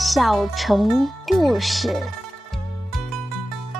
小城故事，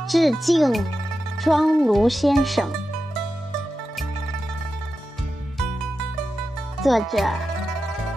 致敬庄卢先生。作者：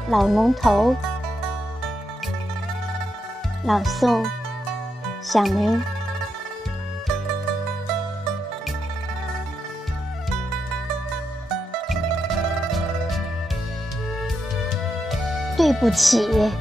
老龙头，朗诵：小明。对不起。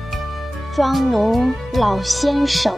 庄奴老先生，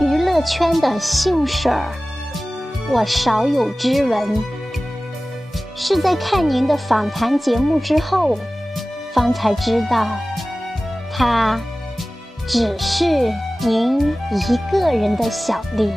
娱乐圈的姓氏儿，我少有知闻。是在看您的访谈节目之后，方才知道，他只是您一个人的小丽。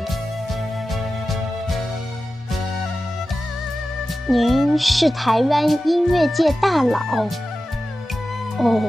您是台湾音乐界大佬，哦。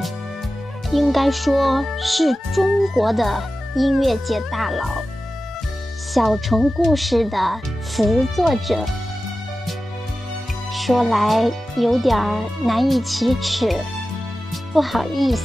应该说是中国的音乐界大佬，《小城故事》的词作者。说来有点难以启齿，不好意思。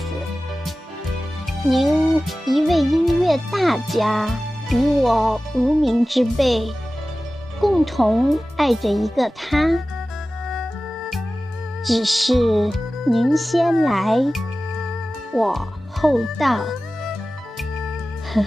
您一位音乐大家，与我无名之辈，共同爱着一个他。只是您先来。我厚道，呵呵，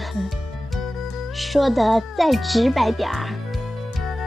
说的再直白点儿，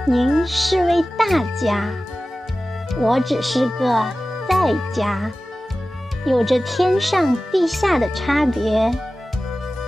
您是位大家，我只是个在家，有着天上地下的差别，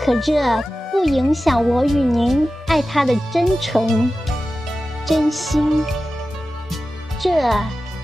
可这不影响我与您爱他的真诚、真心。这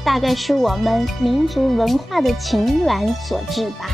大概是我们民族文化的情缘所致吧。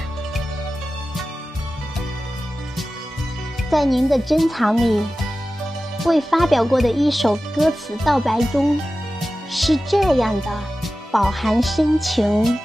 在您的珍藏里，未发表过的一首歌词道白中，是这样的，饱含深情。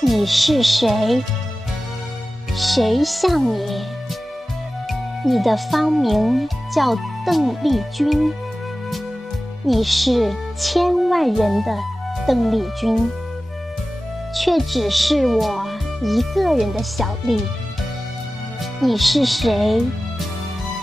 你是谁？谁像你？你的芳名叫邓丽君。你是千万人的邓丽君，却只是我一个人的小丽。你是谁？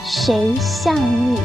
谁像你？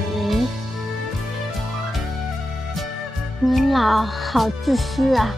您老好自私啊！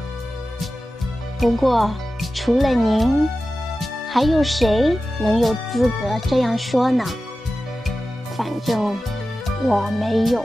不过除了您，还有谁能有资格这样说呢？反正我没有。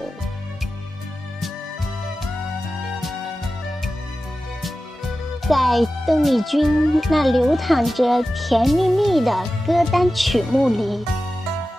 在邓丽君那流淌着甜蜜蜜的歌单曲目里，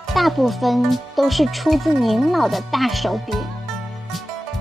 大部分都是出自您老的大手笔。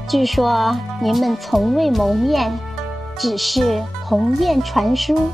据说您们从未谋面，只是鸿雁传书、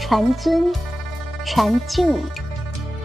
传尊、传敬、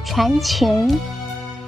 传情、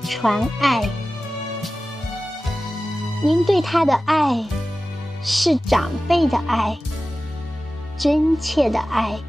传爱。您对他的爱，是长辈的爱。真切的爱，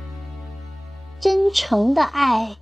真诚的爱，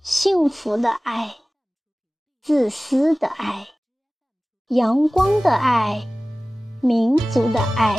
幸福的爱，自私的爱，阳光的爱，民族的爱，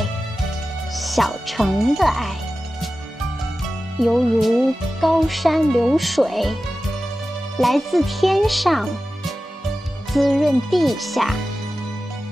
小城的爱，犹如高山流水，来自天上，滋润地下，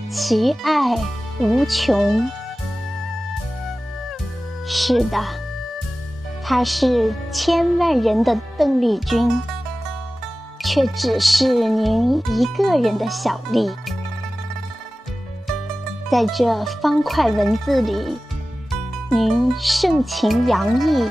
其爱无穷。是的，他是千万人的邓丽君，却只是您一个人的小丽。在这方块文字里，您盛情洋溢，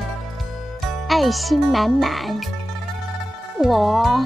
爱心满满，我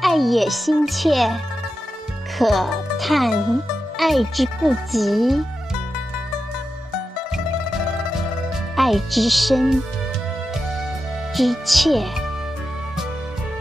爱也心切，可叹爱之不及。爱之深，之切，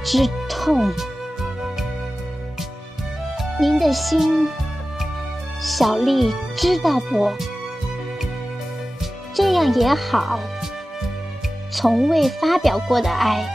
之痛。您的心，小丽知道不？这样也好。从未发表过的爱，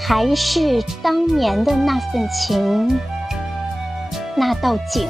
还是当年的那份情，那道景，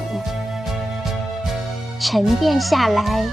沉淀下来。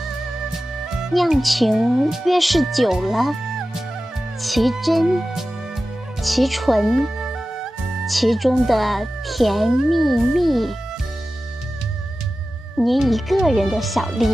酿情越是久了，其真其纯，其中的甜蜜蜜。您一个人的小丽，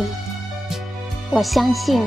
我相信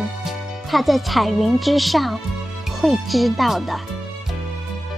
她在彩云之上会知道的。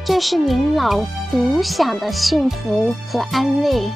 这是您老独享的幸福和安慰，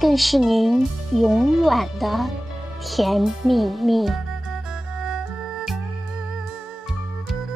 更是您永远的甜蜜蜜。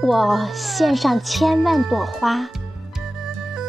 我献上千万朵花，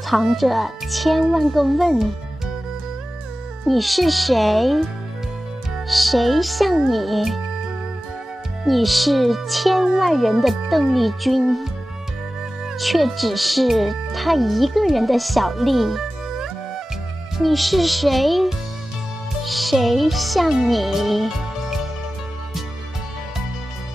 藏着千万个问：你是谁？谁像你？你是千万人的邓丽君，却只是他一个人的小丽。你是谁？谁像你？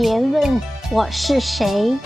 别问我是谁，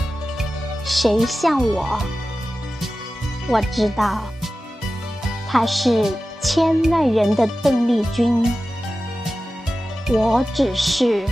谁像我？我知道，他是千万人的邓丽君。我只是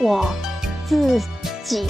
我自己。